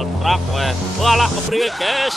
letrak weh. Walah kepriwe guys.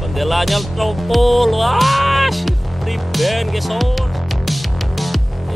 Bendelanya trompol wah riben guys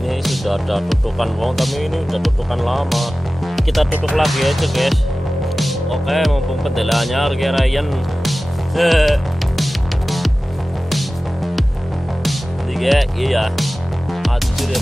ini sudah ada tutukan wong tapi ini udah tutukan lama. Kita tutup lagi aja guys. Oke mumpung bendelanya harga Ryan. Tiga iya. Hancur ya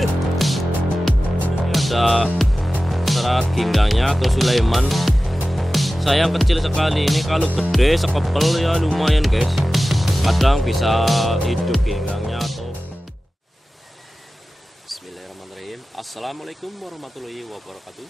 ini ada serat ginggangnya atau Sulaiman sayang kecil sekali ini kalau gede sekepel ya lumayan guys. Kadang bisa hidup ginggangnya atau Bismillahirrahmanirrahim. Assalamualaikum warahmatullahi wabarakatuh.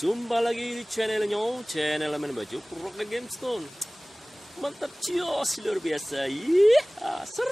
Jumpa lagi di channelnya Channel main baju Rock the Game Stone Mantap cios luar biasa. Ih, ser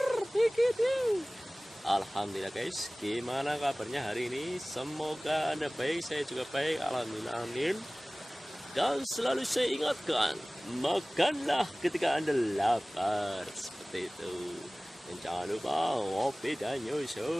Alhamdulillah guys. Gimana kabarnya hari ini? Semoga anda baik Saya juga baik. Alhamdulillah amin Dan selalu saya ingatkan Makanlah ketika anda lapar. Seperti itu. Dan jangan lupa Ngopi dan nyusu.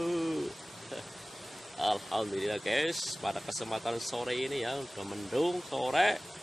Alhamdulillah guys. Pada kesempatan sore ini ya udah mendung sore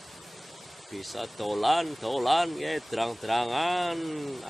bisa dolan dolan ya terang-terangan.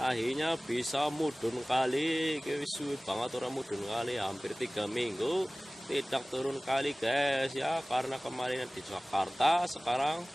Akhirnya bisa mudun kali guys. Banget orang mudun kali hampir tiga minggu tidak turun kali guys ya. Karena kemarin di Jakarta sekarang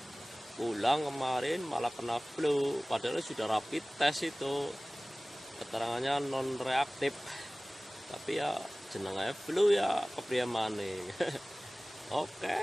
pulang kemarin malah kena flu. Padahal sudah rapid test itu. Keterangannya non reaktif tapi ya jenengnya flu ya kepriye maning oke.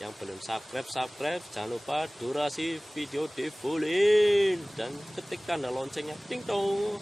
Yang belum subscribe subscribe jangan lupa durasi video difulin dan ketik tanda loncengnya. Ting tong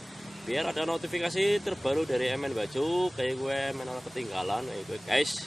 biar ada notifikasi terbaru dari MN Baju kayak gue menolak ketinggalan kayak gue guys.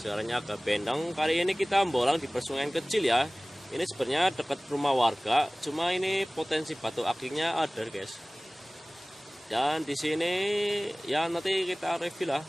Suaranya agak bendang kali ini kita bolang di persungai kecil ya. Ini sebenarnya dekat rumah warga cuma ini potensi batu akiknya ada guys. Dan di sini ya nanti kita review lah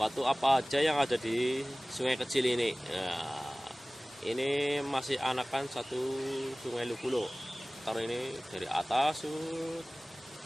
batu apa aja yang ada di sungai kecil ini. Nah, ini masih anakan satu sungai Lukulo taruh ini dari atas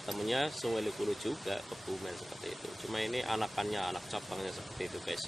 temennya sungai Lukulo juga kebumen seperti itu. Cuma ini anakannya anak cabangnya seperti itu guys.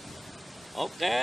Oke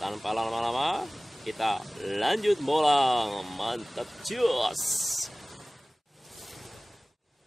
tanpa lama-lama kita lanjut bolang. Mantap jos.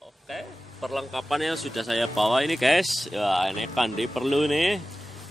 Oke perlengkapan yang sudah saya bawa ini guys. Ya ini kandi perlu nih.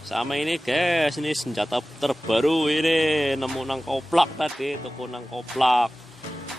Sama ini guys ini senjata terbaru ini. Nemu nang koplak tadi toko nang koplak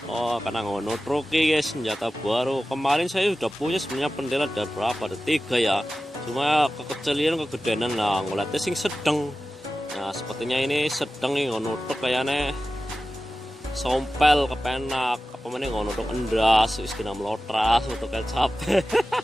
Oh karena ngono troki guys senjata baru. Kemarin saya sudah punya sebenarnya pendela ada berapa? Ada tiga ya. Cuma kekecilan kegedean lah. Ngeliatnya sing sedang nah sepertinya ini sedang nih ngono truk kayaknya. Sompel kepenak. Apa mana ngono untuk endas kena melotras untuk kecap.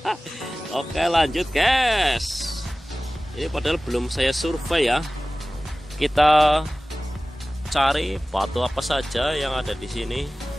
Oke lanjut guys. Ini padahal belum saya survei ya. Kita cari batu apa saja yang ada di sini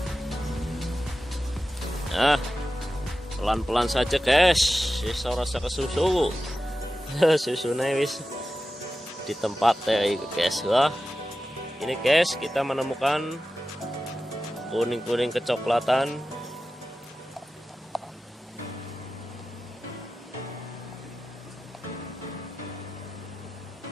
nah pelan-pelan saja guys. Bisa rasa kesusu. Susu wis di tempat ya guys. Wah ini guys kita menemukan kuning-kuning kecoklatan.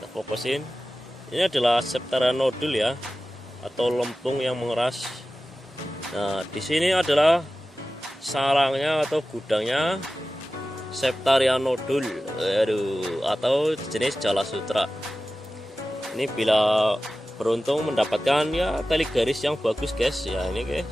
Kita fokusin. Ini adalah septara nodul ya atau lempung yang mengeras. Nah di sini adalah sarangnya atau gudangnya septaria nodul aduh atau jenis jala sutra. Ini bila beruntung mendapatkan ya tali garis yang bagus guys. Ya ini guys.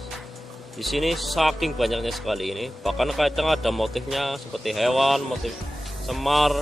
Di sini saking banyaknya sekali ini. Bahkan kadang ada motifnya seperti hewan motif semar.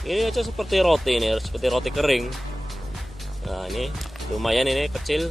Ini aja seperti roti ini seperti roti kering. Nah ini lumayan ini kecil.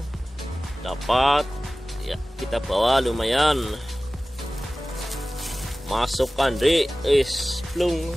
Dapat ya kita bawa lumayan masukkan di is plung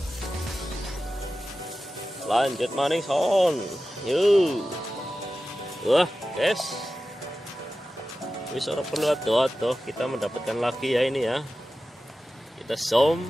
lanjut maning son yuk. Wah guys. Wis ora perlu ado-ado kita mendapatkan lagi ya ini ya. Kita zoom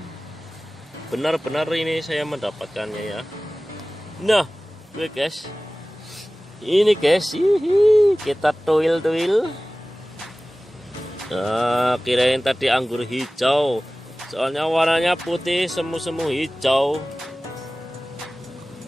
benar-benar ini saya mendapatkannya ya. Nah gue guys. Ini guys hihi, kita tuil tuil nah kirain tadi anggur hijau soalnya warnanya putih semu-semu hijau.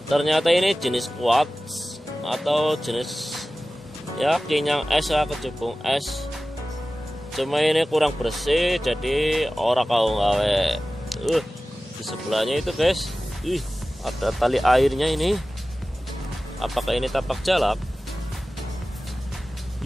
Ternyata ini jenis quartz atau jenis ya kinyang es lah kecubung es. Cuma ini kurang bersih jadi orang kau ngawe uh di sebelahnya itu guys. Ih ada tali airnya ini. Apakah ini tapak jalak?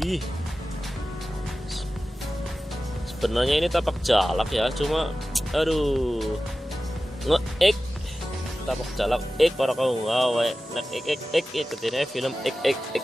Ih sebenarnya ini tapak jalak ya cuma aduh. Ngeek tapak jalak ek orang kau ngawe nek ek ek ek itu film ek ek ek.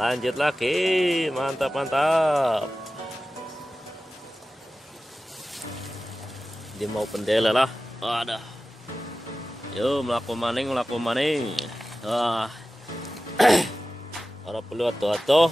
Lanjut lagi mantap mantap. Dia mau pendela lah. Ada yuk melaku maning melaku maning. Wah orang perlu atau atau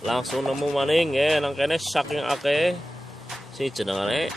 langsung nemu maning ya nang kene saking ake si jenengane.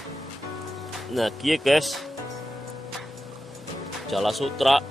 Nah kia guys? Jala Sutra.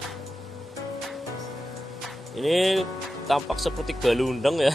Ini tampak seperti galundeng ya.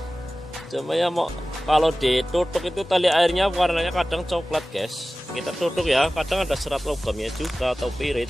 Cuma ya mau kalau ditutuk itu tali airnya warnanya kadang coklat guys. Kita tutup ya kadang ada serat logamnya juga atau pirit.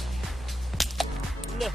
Nah.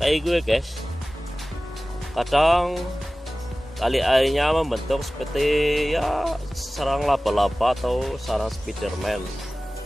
Kayak gue guys kadang tali airnya membentuk seperti ya sarang laba-laba atau sarang spiderman.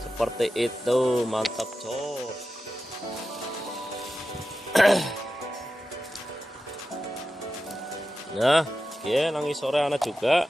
Seperti itu mantap cos nah ya nangis sore anak juga.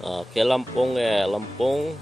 Oke lempung ya lempung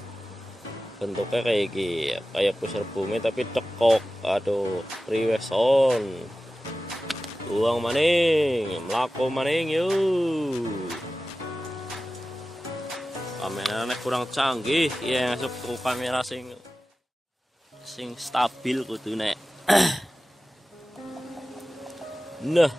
bentuknya kayak gini kayak pusar bumi tapi cekok. Aduh riweson. Uang maning melaku maning yuk. Kameranya kurang canggih ya masuk ke kamera sing sing stabil kudu nek. Nah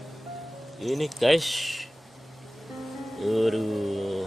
ini guys. Aduh.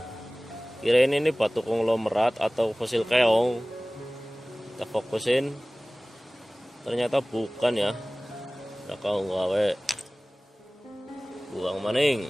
Kira ini batu konglomerat atau fosil keong kita fokusin. Ternyata bukan ya. Kau gawe. Buang maning.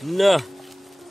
Nah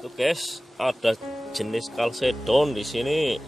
tuh guys ada jenis kalsedon di sini.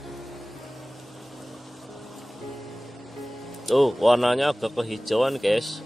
Tuh warnanya agak kehijauan guys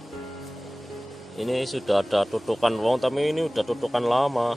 ini sudah ada tutukan wong tapi ini udah tutukan lama.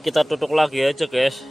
Kita tutup lagi aja guys.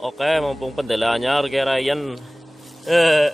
Oke mumpung pendelanya Ryan. Eh.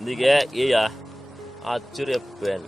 Ini kayak iya acur ya ben.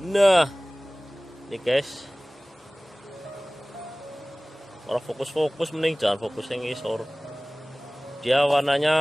Nah. Ini guys. Orang fokus-fokus mending jangan fokus yang isor dia warnanya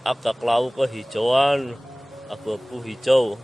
agak lau kehijauan abu-abu hijau.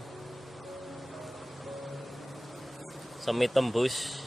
Semi tembus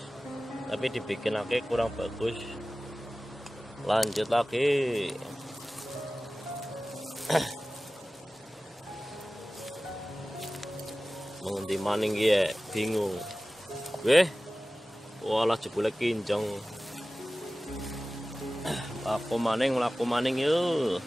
tapi dibikin lagi kurang bagus. Lanjut lagi. Mengendi maning ya bingung. Weh walah jebule kinjeng laku maning laku maning yuk.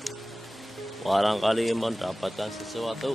Barangkali mendapatkan sesuatu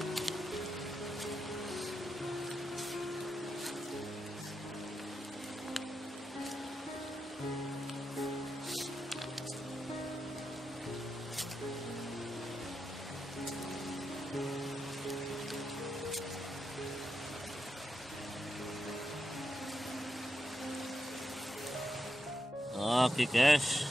guys,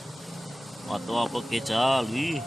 waktu apa kejali?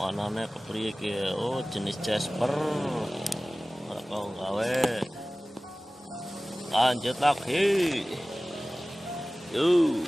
Panane kepriye ki? Oh, jenis Jasper. Kau gawe. Lanjut lagi. Yuk.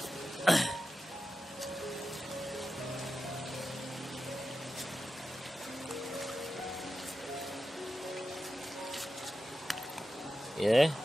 ya yeah.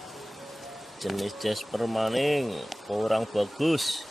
Jenis Jasper maning kurang bagus.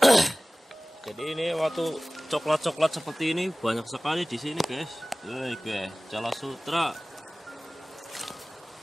Jadi ini waktu coklat-coklat seperti ini banyak sekali di sini guys. Oke, guys Jala Sutra.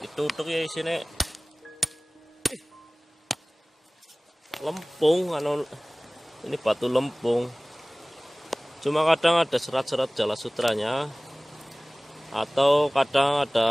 Ditutup ya sini lempung anu ini batu lempung. Cuma kadang ada serat-serat Jala Sutranya. Atau kadang ada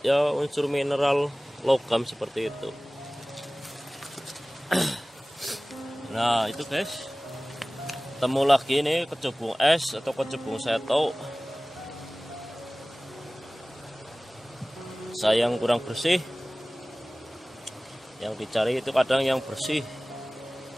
ya unsur mineral logam seperti itu. Nah itu guys. Temu lagi ini kecubung es atau kecubung seto sayang kurang bersih. Yang dicari itu kadang yang bersih.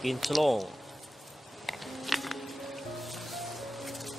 Kinclong.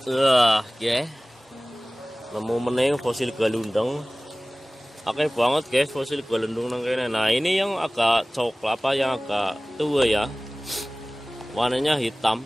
Wah uh, ya. Yeah. nemu meneng fosil galundeng. Oke banget guys fosil galundeng nang kene. Nah ini yang agak coklat apa yang agak tua ya? Warnanya hitam.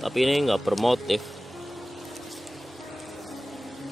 Tapi ini enggak bermotif.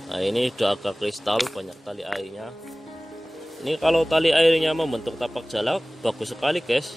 Nah ini udah agak kristal banyak tali airnya. Ini kalau tali airnya membentuk tapak jalak bagus sekali guys.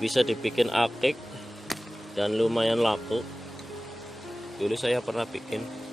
Bisa dibikin akik dan lumayan laku. Dulu saya pernah bikin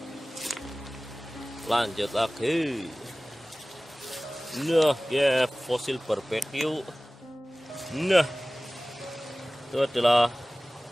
lanjut lagi Nah, ya fosil barbecue. Nah, itu adalah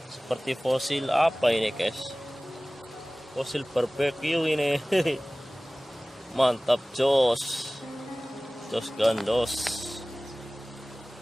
seperti fosil apa ini, guys? Fosil barbecue ini. Mantap, jos. Jos gandos.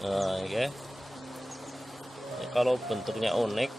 Nah, ya. Ini kalau bentuknya unik,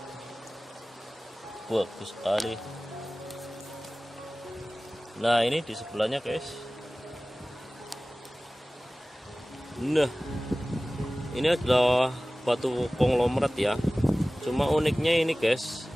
bagus sekali. Nah, ini di sebelahnya, guys. Nah, ini adalah batu konglomerat ya. Cuma uniknya ini guys,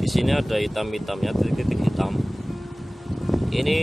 di sini ada hitam-hitamnya, titik-titik hitam. Ini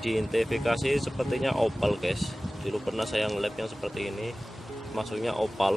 diidentifikasi sepertinya opal guys. Dulu pernah saya ngelap yang seperti ini, maksudnya opal.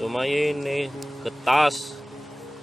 Cuma ini getas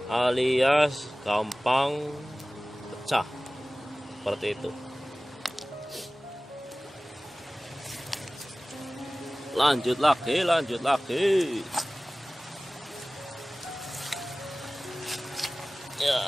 alias gampang pecah. Seperti itu. lanjut lagi lanjut lagi. Ya.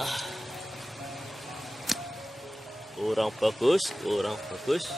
Kurang bagus kurang bagus.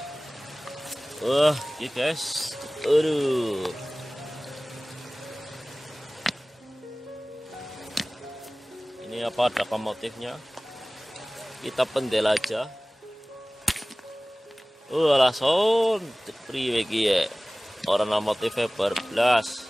Wah ini guys. Aduh ini apa ada motifnya? Kita pendel aja. Wah, langsung priwe ya. Orang motifnya berblas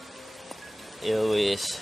ya wis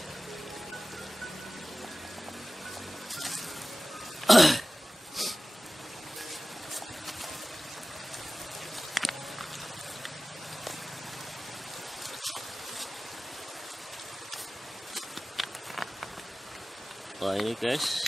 guys.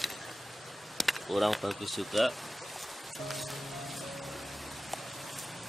Kurang bagus juga.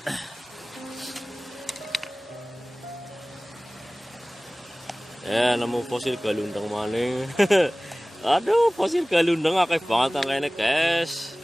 Ya nemu fosil galundeng maning aduh fosil galundeng akeh banget ini guys.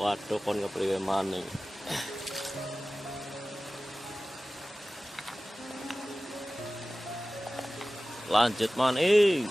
Waduh kon kepriwe maning lanjut maning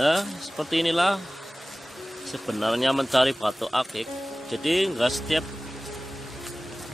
nah seperti inilah sebenarnya mencari batu akik. Jadi enggak setiap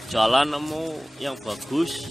jalan nemu yang bagus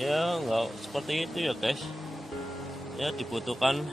ya nggak seperti itu ya guys. Ya dibutuhkan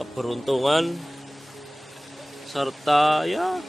keberuntungan serta ya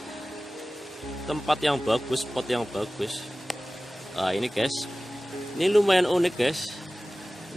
tempat yang bagus spot yang bagus. Nah ini guys. Ini lumayan unik guys.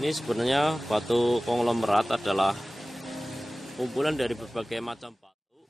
Ini sebenarnya batu konglomerat adalah kumpulan dari berbagai macam batu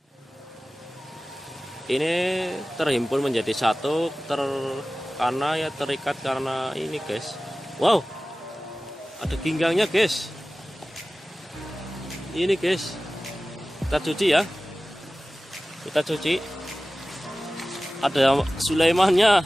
ini terhimpun menjadi satu ter karena ya terikat karena ini guys Wow, ada ginggangnya guys. Ini guys, kita cuci ya. Kita cuci. Ada Sulaimannya.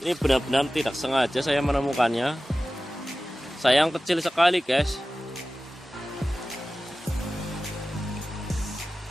Ini benar-benar tidak sengaja saya menemukannya. Sayang kecil sekali guys.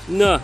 Nah,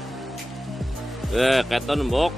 eh keton mbok.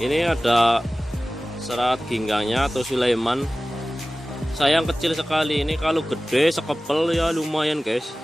Ini ada serat ginggangnya atau Sulaiman. Sayang kecil sekali ini kalau gede sekepel ya lumayan guys.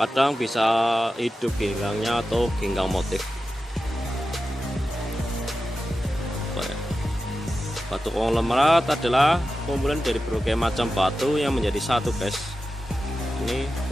Kadang bisa hidup ginggangnya atau ginggang motif. Ya? batu konglomerat adalah kumpulan dari berbagai macam batu yang menjadi satu guys. Ini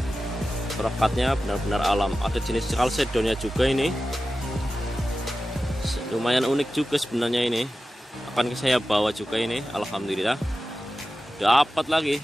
perekatnya benar-benar alam. Ada jenis kalsedonnya juga ini. Lumayan unik juga sebenarnya ini. Akan saya bawa juga ini? Alhamdulillah. Dapat lagi.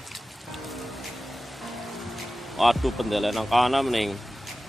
Waduh pendela nang kanan mending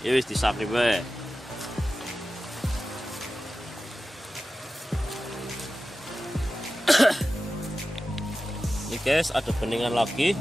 ya wis disakri bae. Ini guys ada beningan lagi.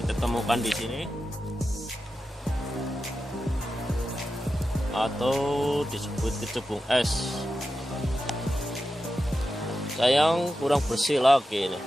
Kita temukan di sini atau disebut kecebung es. Sayang kurang bersih lagi ini.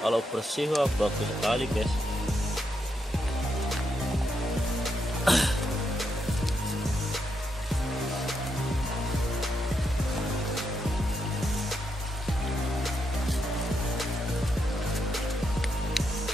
Kalau bersih wah bagus sekali guys.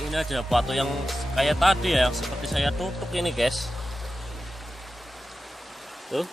Ini ada batu yang kayak tadi ya yang seperti saya tutup ini guys tuh.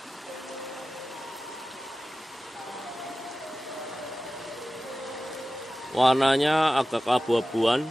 Warnanya agak abu-abuan.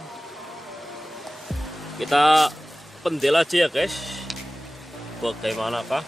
Kita pendel aja ya guys. Bagaimanakah?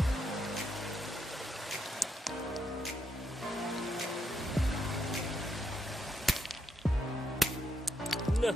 Nah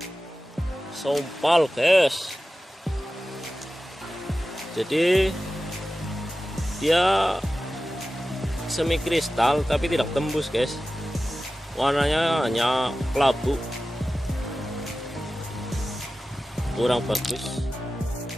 sompal guys. Jadi dia semi kristal tapi tidak tembus guys. Warnanya hanya kelabu. Kurang bagus.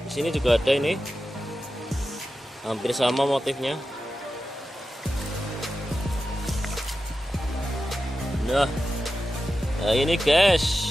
Di sini juga ada ini. Hampir sama motifnya. Nah nah ini guys.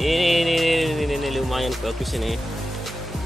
Ini ini, ini ini ini lumayan bagus ini.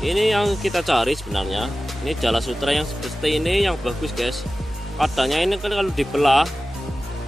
Ini yang kita cari sebenarnya ini jala sutra yang seperti ini yang bagus guys. Kadangnya ini kan kalau dibelah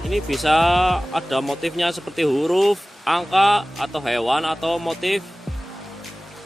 ini bisa ada motifnya seperti huruf angka atau hewan atau motif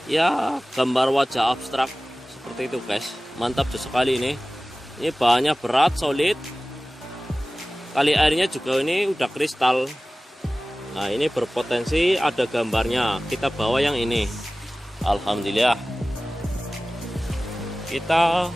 ya gambar wajah abstrak seperti itu guys. Mantap sekali ini. Ini bahannya berat solid. Kali airnya juga ini udah kristal. Nah ini berpotensi ada gambarnya. Kita bawa yang ini. Alhamdulillah kita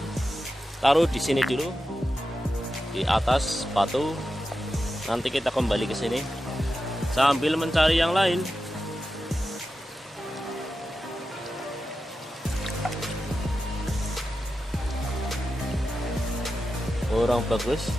taruh di sini dulu di atas batu nanti kita kembali ke sini sambil mencari yang lain. Kurang bagus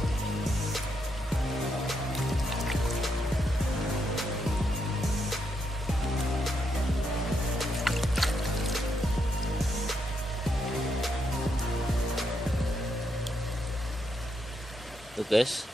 guys.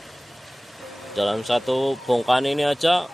Dalam satu bongkahan ini aja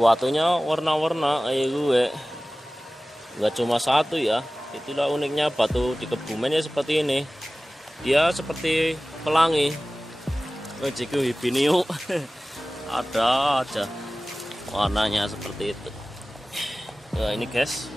batunya warna-warna kayak gue. Nggak cuma satu ya itulah uniknya batu di kebumen ya seperti ini. Dia seperti pelangi. Mejiku hibiniu ada aja warnanya seperti itu. Nah ini guys.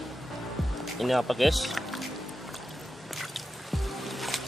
Ini apa guys?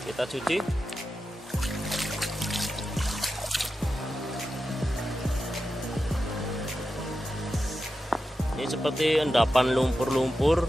Kita cuci ini seperti endapan lumpur-lumpur.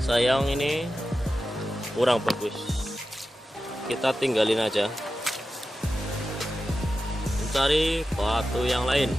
Sayang ini kurang bagus. Kita tinggalin aja. Mencari batu yang lain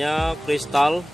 Warnanya kristal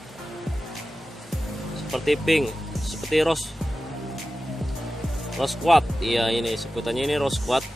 Seperti pink Seperti rose. Rose quartz Iya ini sebutannya ini rose quartz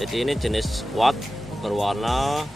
Jadi ini jenis quartz Berwarna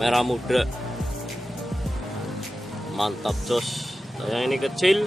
Merah muda. Mantap jos. Yang ini kecil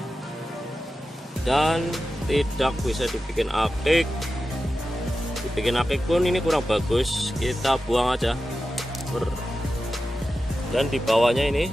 dan tidak bisa dibikin akik dibikin akik pun ini kurang bagus. Kita buang aja. Ber. Dan di bawahnya ini.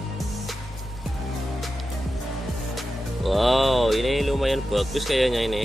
Wow ini lumayan bagus kayaknya ini.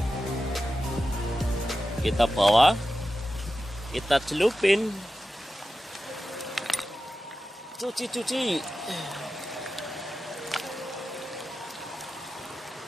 Kita bawa. Kita celupin. Cuci-cuci.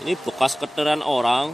Ini bekas keteran orang.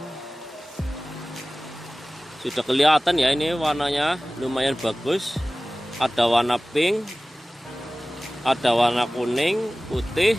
Sudah kelihatan ya ini warnanya. Lumayan bagus. Ada warna pink ada warna kuning putih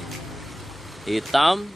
hitam.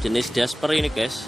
Jenis jasper ini guys.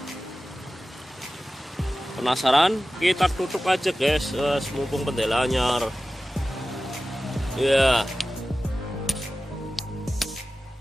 Penasaran? Kita tutup aja guys. Uh, mumpung pendelanya ya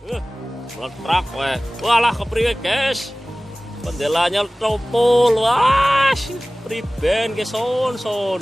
yeah. uh, meletak walah kepriwe guys. Pendelanya topol. Wah priben ke son son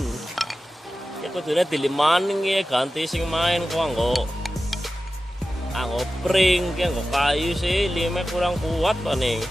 ya kudune dilimaning ya ganti sing main kok anggo anggo pring ki anggo kayu sih lima kurang kuat paning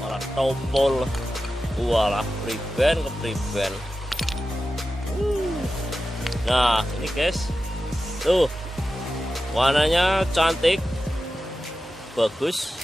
malah topol walah priben ke priben. Nah ini guys. Tuh warnanya cantik. Bagus.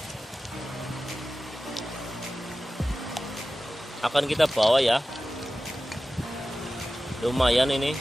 Akan kita bawa ya lumayan ini.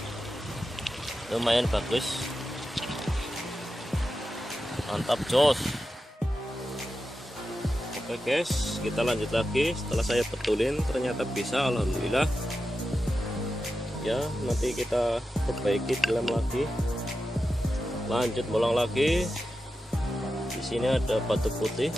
Lumayan bagus. Mantap jos. Oke guys kita lanjut lagi. Setelah saya betulin ternyata bisa Alhamdulillah. Ya nanti kita perbaiki dalam lagi. Lanjut bolong lagi. Di sini ada batu putih.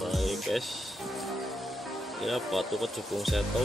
Baik guys. Ya batu kecubung seto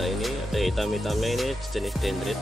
nah ini ada hitam-hitamnya ini jenis dendrit.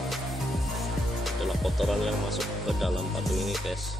Adalah kotoran yang masuk ke dalam batu ini guys.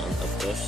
Mantap bos.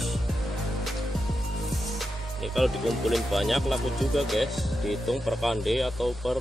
Ini kalau dikumpulin banyak laku juga guys. Dihitung per kande atau per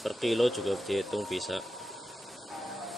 per kilo juga dihitung bisa.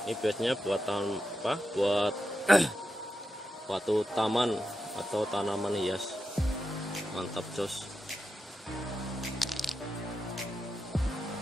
Ini biasanya buat apa? Buat batu taman atau tanaman hias. Mantap jos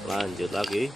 lanjut lagi.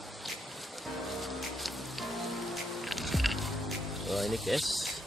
Wah ini guys.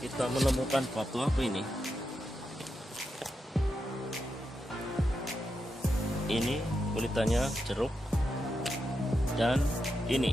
Kita menemukan batu apa ini? Ini kulitannya jeruk dan ini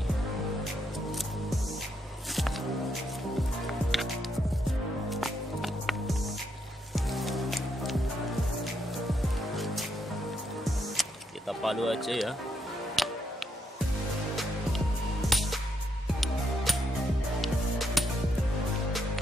padu aja ya.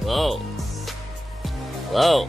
Wow. Wow.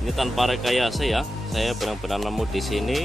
Ini tanpa rekayasa ya. Saya benar-benar nemu di sini.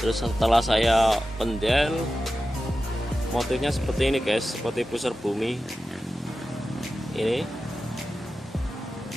Terus setelah saya pendel motifnya seperti ini guys. Seperti pusar bumi. Ini.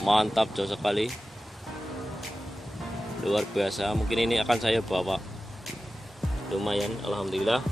Mantap jauh sekali luar biasa. Mungkin ini akan saya bawa. Lumayan Alhamdulillah.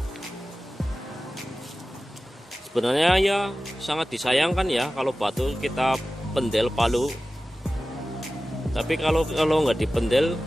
Sebenarnya ya sangat disayangkan ya kalau batu kita pendel palu. Tapi kalau kalau nggak dipendel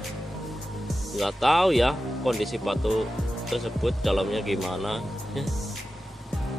nggak tahu ya kondisi batu tersebut dalamnya gimana.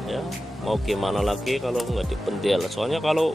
Ya mau gimana lagi kalau nggak dipendel. Soalnya kalau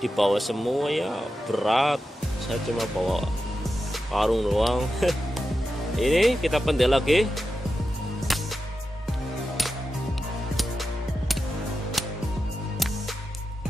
dibawa semua ya berat. Saya cuma bawa karung doang. Ini kita pendel lagi.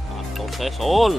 Atau seson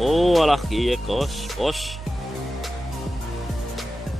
oh alah iya kos. Kos.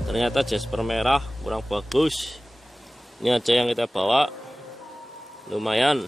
Ternyata jasper merah kurang bagus. Ini aja yang kita bawa. Lumayan.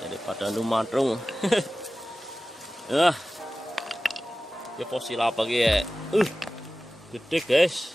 Daripada lumatrung ya ya fosil apa ya? Uh gede guys.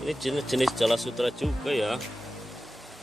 Ini jenis-jenis jala sutra juga ya.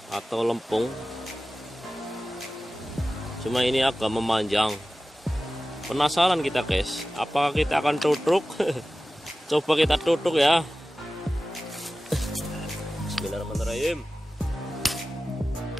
Atau lempung. Cuma ini agak memanjang. Penasaran kita guys. Apakah kita akan tutup coba kita tutup ya. Bismillahirrahmanirrahim.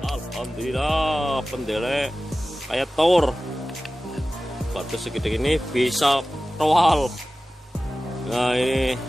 Alhamdulillah pendele kayak tower. Batu segede ini bisa toal nah ini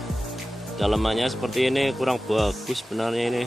dalamannya seperti ini kurang bagus sebenarnya ini.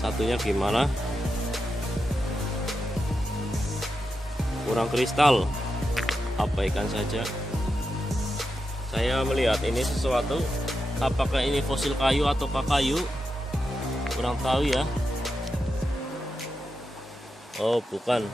Satunya gimana? Kurang kristal. Abaikan saja. Saya melihat ini sesuatu apakah ini fosil kayu atau kayu? Kurang tahu ya. Oh bukan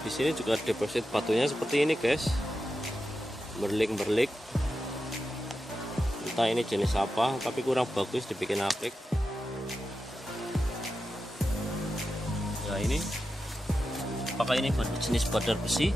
di sini juga deposit batunya seperti ini guys. Berlik berlik entah ini jenis apa tapi kurang bagus dibikin apik. Ya ini. Apakah ini jenis badar besi.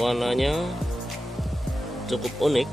Warnanya cukup unik.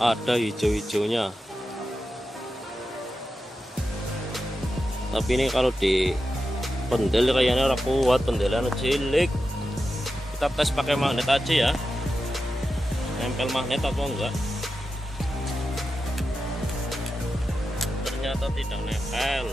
Ada hijau-hijaunya tapi ini kalau di pendel kayaknya orang kuat pendelan cilik. Kita tes pakai magnet aja ya. Nempel magnet atau enggak? Ternyata tidak nempel.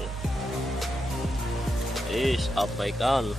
Is abaikan.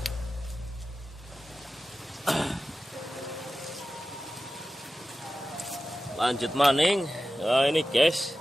Lanjut maning. Nah ini guys.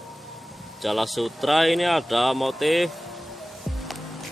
Jala sutra ini ada motif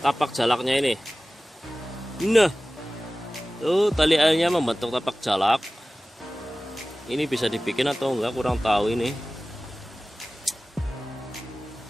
tapak jalaknya ini. Nah tuh tali airnya membentuk tapak jalak. Ini bisa dibikin atau enggak kurang tahu ini.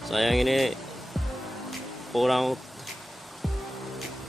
Sayang ini kurang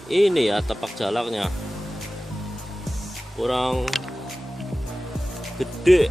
ini ya tapak jalaknya. Kurang gede.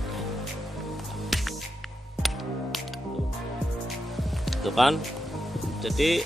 Tuh kan? Jadi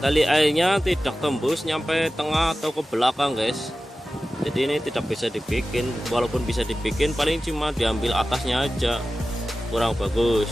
tali airnya tidak tembus nyampe tengah atau ke belakang guys. Jadi ini tidak bisa dibikin. Walaupun bisa dibikin paling cuma diambil atasnya aja. Kurang bagus.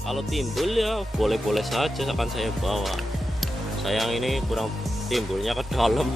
Kalau timbul ya boleh-boleh saja akan saya bawa. Sayang ini kurang timbulnya ke dalam.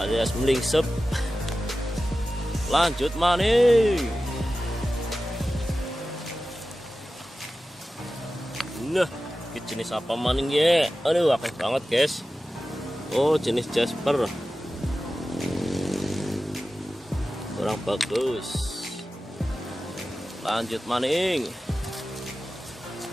Alias melingsep. Lanjut maning Nah, jenis apa maning ya? Aduh, akeh banget, guys. Oh, jenis Jasper. Kurang bagus. Lanjut maning.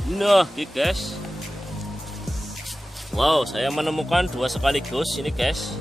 Nah, ini guys. Wow, saya menemukan dua sekaligus ini, guys.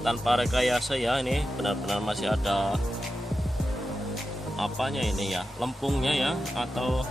Tanpa rekayasa ya, ini benar-benar masih ada apanya ini ya, lempungnya ya atau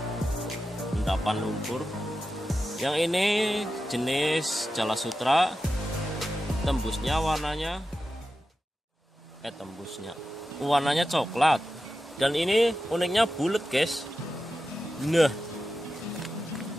endapan lumpur yang ini jenis jala sutra. Tembusnya warnanya eh tembusnya warnanya coklat. Dan ini uniknya bulat guys. Nah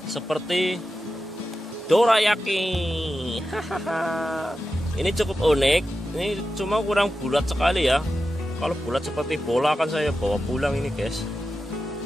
seperti dorayaki. Ini cukup unik. Ini cuma kurang bulat sekali ya. Kalau bulat seperti bola akan saya bawa pulang ini guys.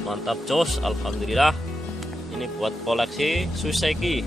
Mantap jos. Alhamdulillah ini buat koleksi Suseki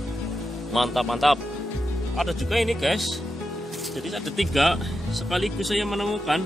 mantap mantap ada juga ini guys. Jadi ada tiga sekaligus saya menemukan.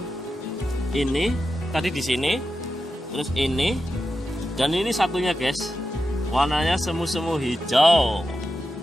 Ini tadi di sini terus ini dan ini satunya guys. Warnanya semu-semu hijau.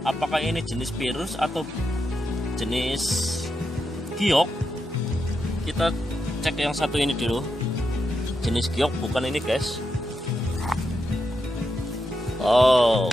Apakah ini jenis virus atau jenis giok? Kita cek yang satu ini dulu. Jenis giok bukan ini guys Oh.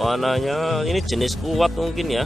Warnanya ini jenis kuat mungkin ya.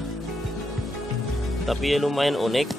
Tapi lumayan unik.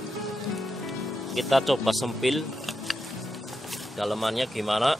Kita coba sempil dalamannya gimana.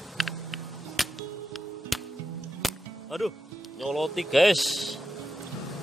Aduh, nyoloti guys.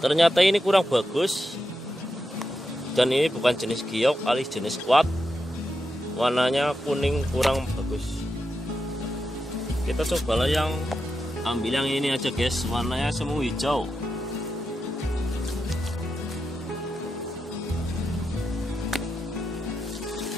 Ternyata ini kurang bagus. Dan ini bukan jenis giok, alis jenis kuat warnanya kuning kurang bagus. Kita cobalah yang ambil yang ini aja guys. Warnanya semu hijau.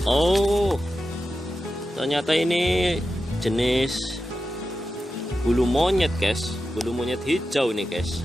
Oh ternyata ini jenis bulu monyet guys. Bulu monyet hijau ini guys.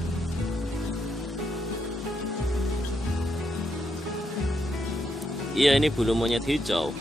Iya ini bulu monyet hijau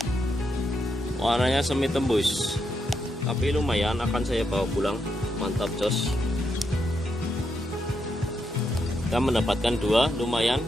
warnanya semi tembus. Tapi lumayan akan saya bawa pulang. Mantap jos. Kita mendapatkan dua lumayan.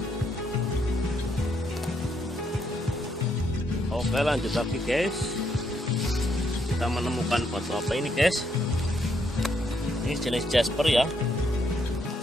Oke lanjut lagi guys. Kita menemukan batu apa ini guys? Ini jenis jasper ya.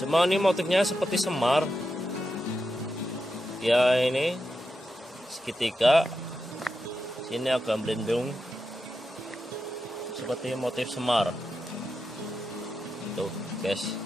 Cuma ini motifnya seperti semar. Ya ini segitiga sini agak melindung. Seperti motif semar. Tuh guys.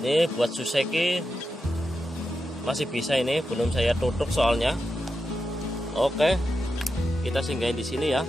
Ini buat suseki. Masih bisa ini belum saya tutup soalnya. Oke. Kita singgahin di sini ya.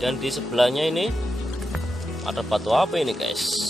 Dan di sebelahnya ini ada batu apa ini guys?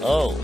Oh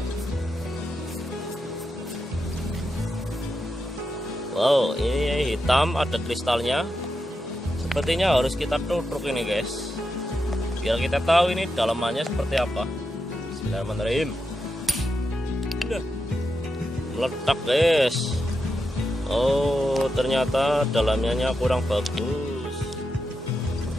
wow ini hitam ada kristalnya. Sepertinya harus kita tutup ini guys. Biar kita tahu ini dalamannya seperti apa. Bismillahirrahmanirrahim. Meledak guys. Oh ternyata dalamnya kurang bagus.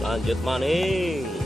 Lanjut maning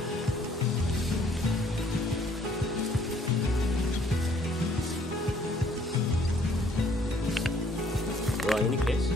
wah ini guys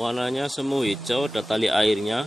warnanya semu hijau ada tali airnya.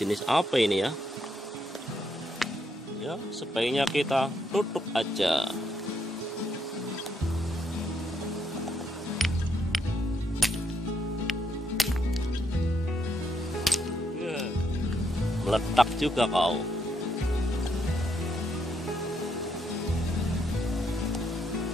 Jenis apa ini ya? Ya sebaiknya kita tutup aja. Meletak juga kau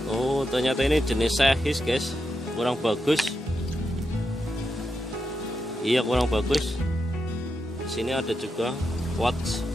Oh ternyata ini jenis sehis guys. Kurang bagus. Iya kurang bagus. Sini ada juga quartz.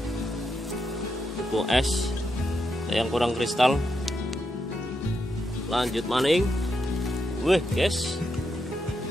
Tipe es. Yang kurang kristal. Lanjut maning. Wih guys.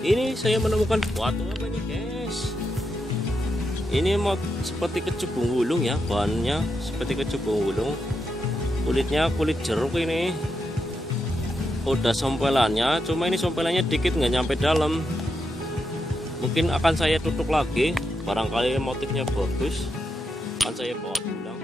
Ini saya menemukan batu apa ini guys? Ini mau seperti kecubung wulung ya bahannya seperti kecubung wulung kulitnya kulit jeruk ini udah sompelannya cuma ini sompelannya dikit nggak nyampe dalam. Mungkin akan saya tutup lagi. Barangkali motifnya bagus. Akan saya bawa pulang.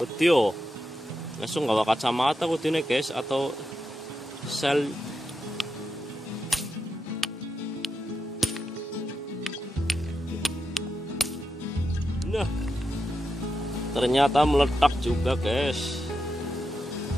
Wediyo langsung nggak kacamata ini guys atau sel ternyata meletak juga guys.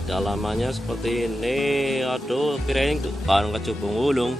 Dalamannya seperti ini. Aduh kirain kan kecubung ulung.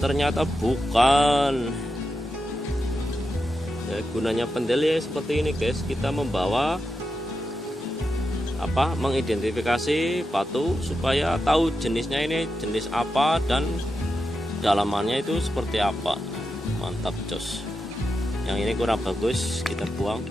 Ternyata bukan. Ya, gunanya pendel ya seperti ini guys. Kita membawa apa mengidentifikasi batu supaya tahu jenisnya ini jenis apa dan dalamannya itu seperti apa. Mantap jos. Yang ini kurang bagus kita buang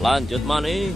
lanjut mana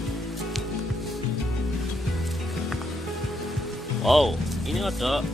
wow ini ada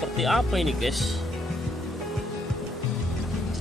seperti apa ini guys?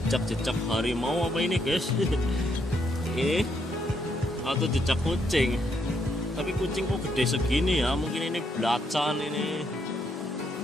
Jejak-jejak harimau apa ini guys? Ini atau jejak kucing. Tapi kucing kok gede segini ya? Mungkin ini belacan ini.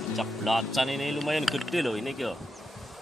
Jejak belacan ini lumayan gede loh ini kyo.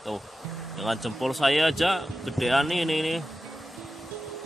Tuh dengan jempol saya aja gedean ini ini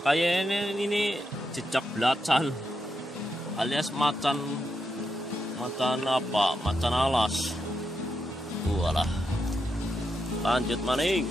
kayaknya ini, jejak belacan alias macan macan apa? Macan alas. Walah. Lanjut maning.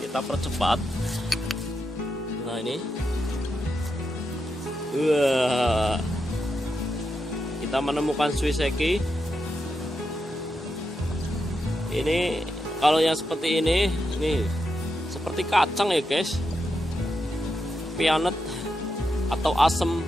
Kita percepat. Nah ini. Wah. Kita menemukan Swiseki ini kalau yang seperti ini ini seperti kacang ya guys. Pianet atau asem.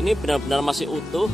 Ini benar-benar masih utuh.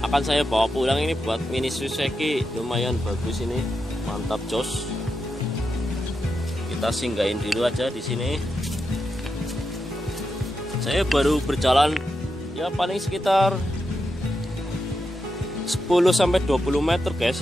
Akan saya bawa pulang ini buat mini suseki lumayan bagus ini. Mantap jos. Kita singgahin dulu aja di sini. Saya baru berjalan ya paling sekitar 10 sampai 20 meter guys.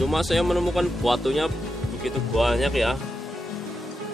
Cuma saya menemukan batunya begitu banyak ya.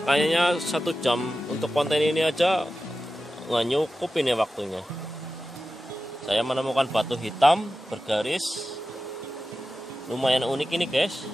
Kayaknya satu jam untuk konten ini aja nggak nyukup ini waktunya. Saya menemukan batu hitam bergaris. Lumayan unik ini guys.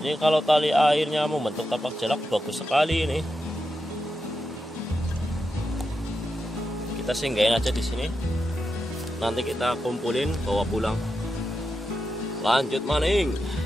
Ini kalau tali airnya membentuk tapak jalak bagus sekali ini. Kita singgahin aja di sini. Nanti kita kumpulin bawa pulang. Lanjut maning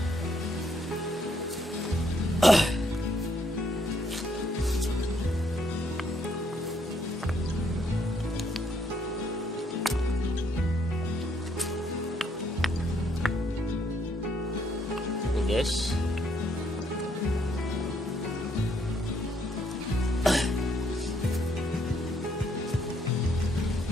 guys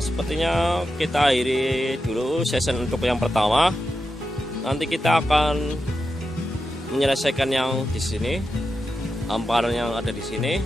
sepertinya kita akhiri dulu season untuk yang pertama. Nanti kita akan menyelesaikan yang di sini, hamparan yang ada di sini.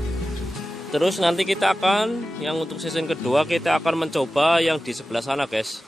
Terus nanti kita akan yang untuk season kedua kita akan mencoba yang di sebelah sana, guys.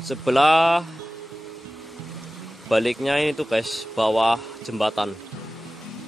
Sebelah baliknya ini tuh, guys, bawah jembatan.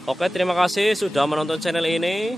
Oke, terima kasih sudah menonton channel ini.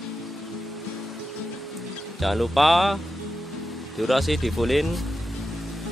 Jangan lupa durasi di fullin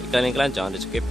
iklan-iklan jangan di skip.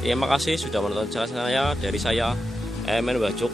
Terima kasih sudah menonton channel saya dari saya Emen Wajuk.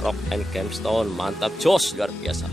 Rock and Camstone mantap jos luar biasa.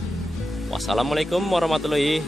Wassalamualaikum warahmatullahi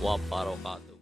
wabarakatuh